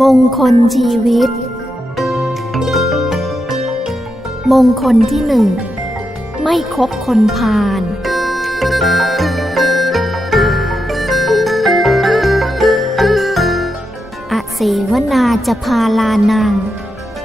มงคลชีวิต มงคลที่หนึ่ง ไม่คบคนพาลอเสวนาจะพาลานัง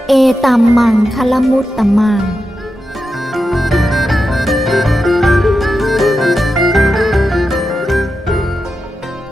เอตัมมังคลมุตตมัง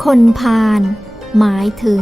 คนพาลหมายถึง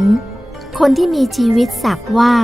คนที่มีชีวิตสักว่า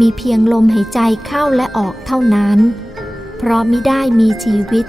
มีเพียงลมหายใจเข้าและออกเท่านั้น เพราะมิได้มีชีวิต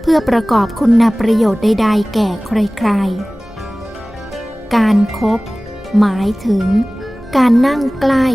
เพื่อประกอบคุณประโยชน์ใดๆแก่ใครๆ การครบหมายถึง การนั่งใกล้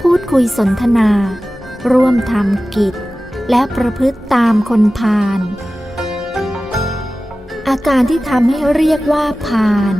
พูดคุยสนทนา ร่วมทำกิจ และประพฤติตามคนพาลอาการที่ทำให้เรียกว่าพาล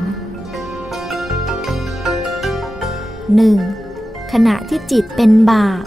1. ขณะที่จิตเป็นบาป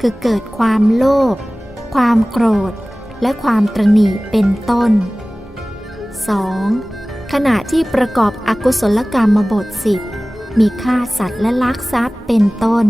คือเกิดความโลภความโกรธ และความตรณีเป็นต้น 2. ขณะที่ประกอบอกุศลกรรมบทสิบมีฆ่าสัตว์และลักทรัพย์เป็นต้น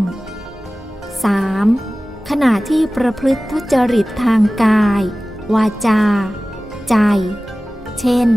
3. ขณะที่ประพฤติทุจริตทางกาย วาจา ใจ เช่น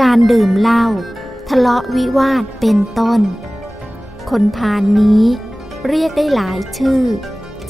การดื่มเหล้าทะเลาะวิวาทเป็นต้น คนพานนี้ เรียกได้หลายชื่อ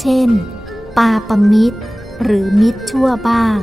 เช่น ปาปมิตร หรือมิตรชั่วบ้าง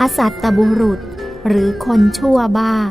อสัตตบุรุษ หรือคนชั่วบ้าง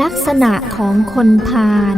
ลักษณะของคนพาล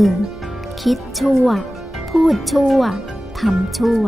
1. คิดชั่ว พูดชั่วทำชั่ว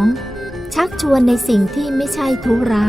2. ชักชวนในสิ่งที่ไม่ใช่ธุระ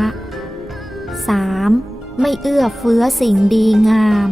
3. ไม่เอื้อเฟื้อสิ่งดีงาม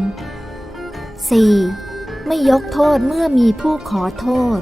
4. ไม่ยกโทษเมื่อมีผู้ขอโทษ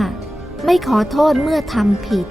5. ไม่ขอโทษเมื่อทำผิด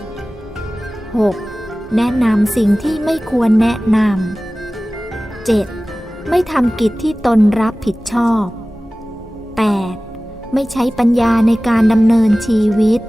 6. แนะนำสิ่งที่ไม่ควรแนะนำ 7. ไม่ทำกิจที่ตนรับผิดชอบ 8. ไม่ใช้ปัญญาในการดำเนินชีวิต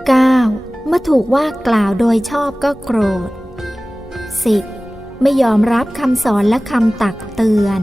9. เมื่อถูกว่ากล่าวโดยชอบก็โกรธ 10. ไม่ยอมรับคำสอนและคำตักเตือน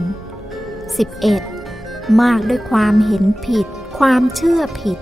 11. มากด้วยความเห็นผิด ความเชื่อผิด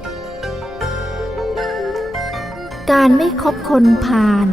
การไม่คบคนพาล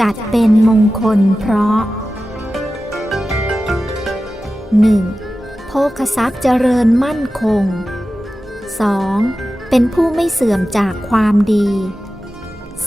จัดเป็นมงคลเพราะ 1. โภคทรัพย์เจริญมั่นคง 2. เป็นผู้ไม่เสื่อมจากความดี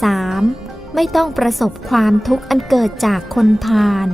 3. ไม่ต้องประสบความทุกข์อันเกิดจากคนพาล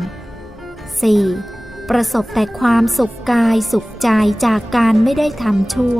4. ประสบแต่ความสุขกายสุขใจจากการไม่ได้ทำชั่ว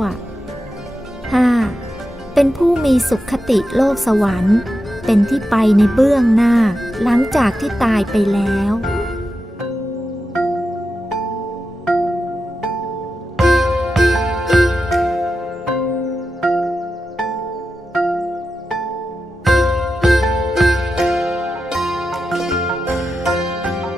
5. เป็นผู้มีสุขคติโลกสวรรค์ เป็นที่ไปในเบื้องหน้าหลังจากที่ตายไปแล้ว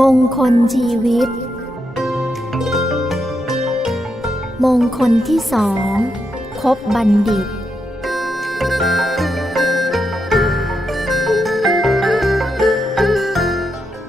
มงคลชีวิต มงคลที่สองคบบัณฑิต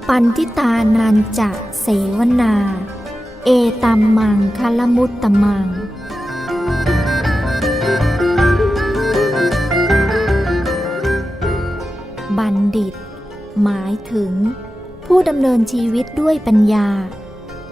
ปันทิตานันจะเสวนา เอตัมมังคลมุตตมัง บัณฑิต หมายถึง ผู้ดำเนินชีวิตด้วยปัญญา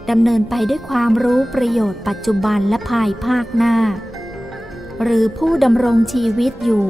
ดำเนินไปด้วยความรู้ประโยชน์ปัจจุบันและภายภาคหน้า หรือผู้ดำรงชีวิตอยู่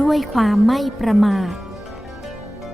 ด้วยความไม่ประมาท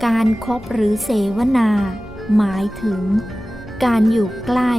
การครบหรือเสวนา หมายถึง การอยู่ใกล้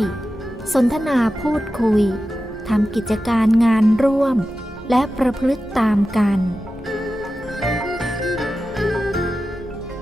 สนทนาพูดคุยทำกิจการงานร่วม และประพฤติตามกัน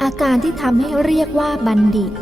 อาการที่ทำให้เรียกว่าบัณฑิต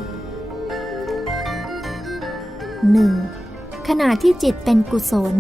1. ขณะที่จิตเป็นกุศล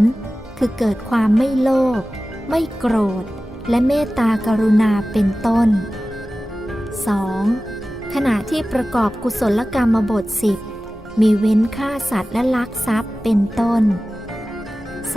คือเกิดความไม่โลภไม่โกรธ และเมตตากรุณาเป็นต้น 2. ขณะที่ประกอบกุศลกรรมบทสิบมีเว้นฆ่าสัตว์และลักทรัพย์เป็นต้น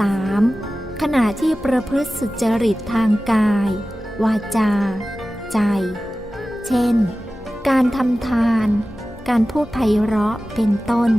3. ขณะที่ประพฤติสุจริตทางกาย วาจา ใจ เช่น การทำทาน การพูดไพเราะเป็นต้น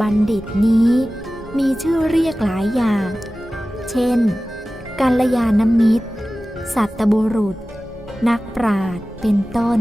บัณฑิตนี้มีชื่อเรียกหลายอย่าง เช่น กัลยาณมิตร สัตบุรุษ นักปราชญ์เป็นต้น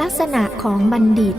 ลักษณะของบัณฑิต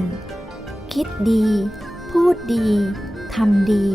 1. คิดดี พูดดี ทำดี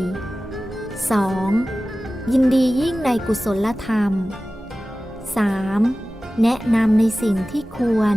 2. ยินดียิ่งในกุศลธรรม 3. แนะนำในสิ่งที่ควร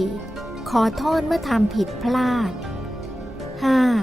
4. ขอโทษเมื่อทำผิดพลาด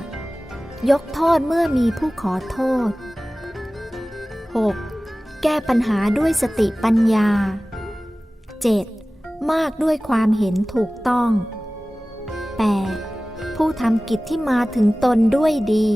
5. ยกโทษเมื่อมีผู้ขอโทษ 6. แก้ปัญหาด้วยสติปัญญา 7. มากด้วยความเห็นถูกต้อง 8. ผู้ทำกิจที่มาถึงตนด้วยดี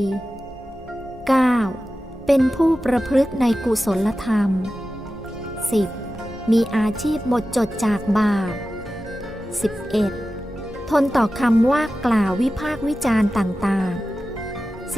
9. เป็นผู้ประพฤติในกุศลธรรม 10. มีอาชีพหมดจดจากบาป 11. ทนต่อคำว่ากล่าววิพากวิจารณ์ต่างๆ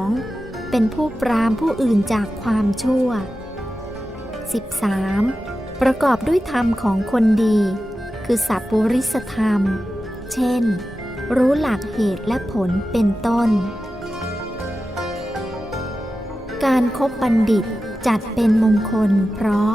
12. เป็นผู้ปรามผู้อื่นจากความชั่ว 13. ประกอบด้วยธรรมของคนดี คือสัพปริสธรรม เช่น รู้หลักเหตุและผลเป็นต้น การครบบัณฑิตจัดเป็นมงคลเพราะ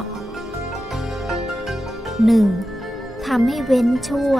1. ทำให้เว้นชั่ว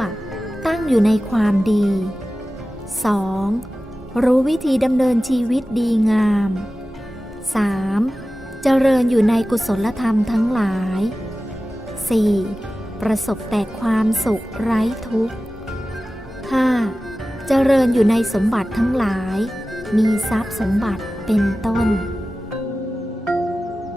ตั้งอยู่ในความดี 2. รู้วิธีดำเนินชีวิตดีงาม 3. เจริญอยู่ในกุศลธรรมทั้งหลาย 4. ประสบแต่ความสุขไร้ทุกข์ 5. เจริญอยู่ในสมบัติทั้งหลาย มีทรัพย์สมบัติเป็นต้น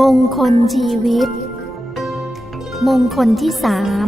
มงคลชีวิต มงคลที่สาม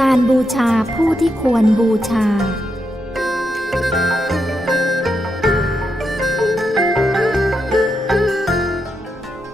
การบูชาผู้ที่ควรบูชา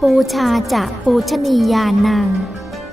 ปูชาจะปูชนียานัง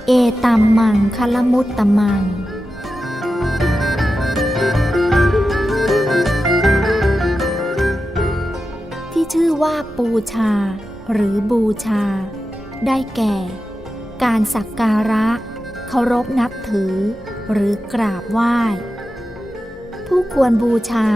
เอตัมมังคลมุตตมัง ที่ชื่อว่าปูชาหรือบูชา ได้แก่ การสักการะ เคารพนับถือ หรือกราบไหว้ ผู้ควรบูชา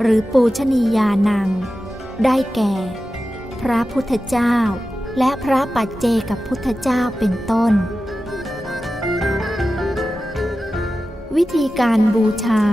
หรือปูชนียานัง ได้แก่ พระพุทธเจ้า และพระปัจเจกับพุทธเจ้าเป็นต้น วิธีการบูชา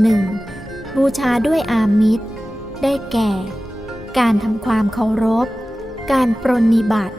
1. บูชาด้วยอามิตร ได้แก่ การทำความเคารพ การปรนนิบัติ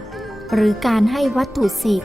หรือการให้วัตถุสิบ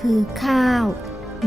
คือข้าว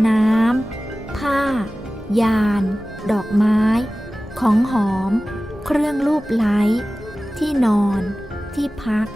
น้ำ ผ้า ยาน ดอกไม้ ของหอม เครื่องลูบไล้ ที่นอน ที่พัก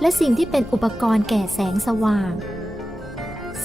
และสิ่งที่เป็นอุปกรณ์แก่แสงสว่าง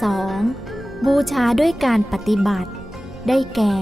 2. บูชาด้วยการปฏิบัติ ได้แก่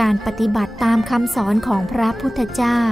การปฏิบัติตามคำสอนของพระพุทธเจ้า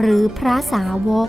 หรือพระสาวก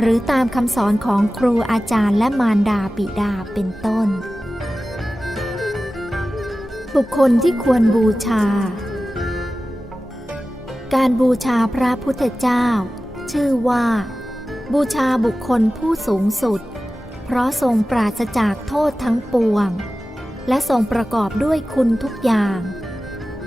หรือตามคำสอนของครูอาจารย์และมารดาปิดาเป็นต้น บุคคลที่ควรบูชา การบูชาพระพุทธเจ้า ชื่อว่า บูชาบุคคลผู้สูงสุด เพราะทรงปราศจากโทษทั้งปวง และทรงประกอบด้วยคุณทุกอย่าง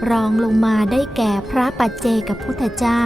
รองลงมาได้แก่พระปัจเจกพุทธเจ้า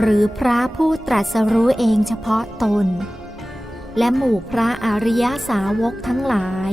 หรือพระผู้ตรัสรู้เองเฉพาะตน และหมู่พระอริยสาวกทั้งหลาย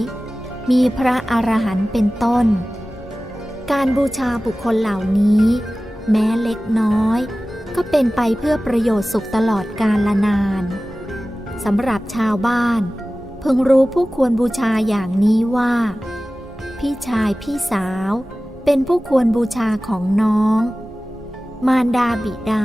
มีพระอรหันต์เป็นต้น การบูชาบุคคลเหล่านี้ แม้เล็กน้อย ก็เป็นไปเพื่อประโยชน์สุขตลอดกาลนานสำหรับชาวบ้าน พึงรู้ผู้ควรบูชาอย่างนี้ว่า พี่ชายพี่สาวเป็นผู้ควรบูชาของน้อง มารดาบิดา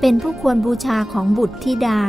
เป็นผู้ควรบูชาของบุตรธิดา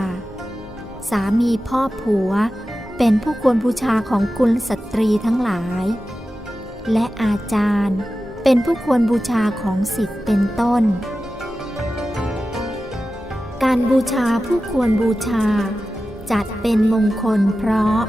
สามีพ่อผัว เป็นผู้ควรบูชาของกุลสตรีทั้งหลาย และอาจารย์เป็นผู้ควรบูชาของสิทธิ์เป็นต้น การบูชาผู้ควรบูชา จัดเป็นมงคลเพราะ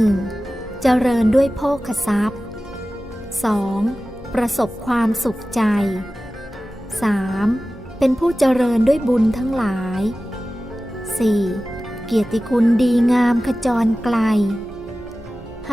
1. เจริญด้วยโภคทรัพย์ 2. ประสบความสุขใจ 3. เป็นผู้เจริญด้วยบุญทั้งหลาย 4. เกียรติคุณดีงามขจรไกล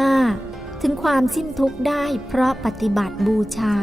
5. ถึงความสิ้นทุกข์ได้เพราะปฏิบัติบูชา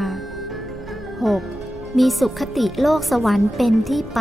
6. มีสุขคติโลกสวรรค์เป็นที่ไป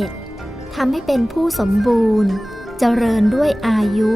7. ทำให้เป็นผู้สมบูรณ์ เจริญด้วยอายุ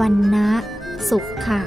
วันนะ สุขะ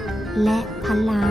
และพละ